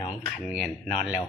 น้องขันเงินนอนแล้ว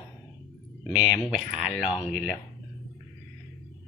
แม่มึงไปหาลองอยู่แล้ว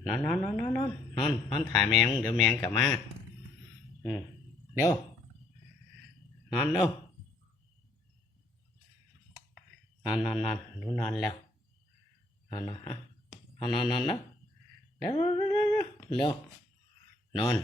นอนนอนนอนนอนนอนนอนนอนถ่ายแมงเดี๋ยวแมงกลับมาอืมเร็วนอนเร็วนอนนอนนอนหนูนอนแล้วนอนนอนฮะนอนนอนนอนแล้วเร็วเร็วเร็วนอน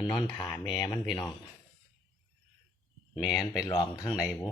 มันนอนถ่าแม่มันพี่น้อง แมนไปลองทั้งไหนบุ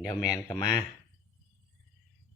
เดี๋ยวแมนก็มา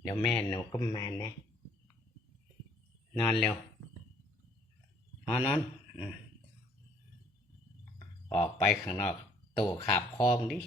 เดี๋ยวแม่หนูก็มานะนอนเร็ว นอนนอนออกไปข้างนอกตู้ขาบคอมดิ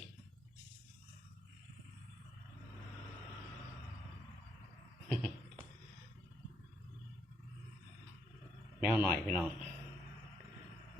แมวหน่อยพี่น้อง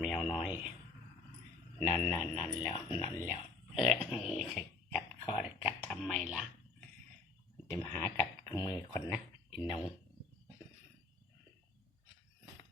แมวน้อย นั่นนั่นนั่นแล้วนั่นแล้วเออใครกัดคอกัดทำไมล่ะเดี๋ยวมาหากัดมือคนนะอินนง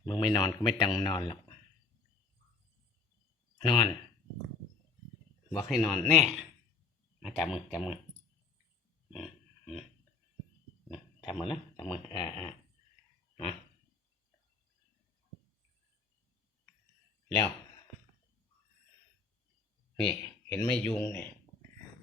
มึงไม่นอนก็ไม่ต้องนอนหรอกนอน บอกให้นอนแน่มาจับมือจับมืออืมอืมอืมจับมือนะจับมือเอ่าอ่าอะ แล้ว นี่เห็นไหมยุงเนี่ย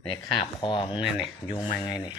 ในคาบคอมึงนั่นเนี่ยยุงมาไงเนี่ย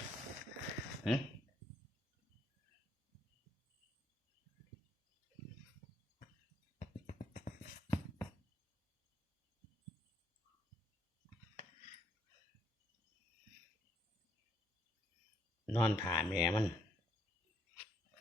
นอนถ่าแม่มัน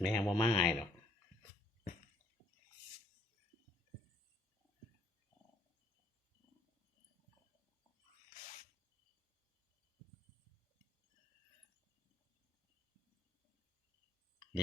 แม่ว่ามาไงหรอก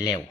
เร็ว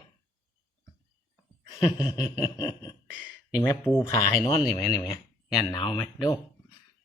นี่ไหมปูผาให้นอนนี่ไหมนี่ไหมย่นหนาวไหมดู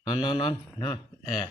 นอนนอนนอนนอนเออ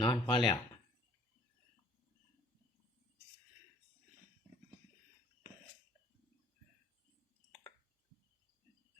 นอนพอแล้ว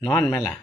นอนไหมล่ะ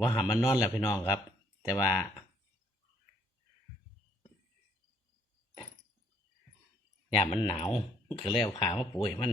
ว่าหามันนอนแล้วพี่น้องครับ แต่ว่า ย่ามันหนาวก็เลยเอาผ้ามาป่วยมัน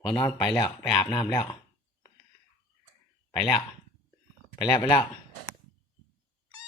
พอนอนไปแล้ว ไปอาบน้ำแล้ว ไปแล้ว ไปแล้ว ไปแล้ว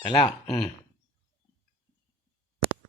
ไปแล้ว อืม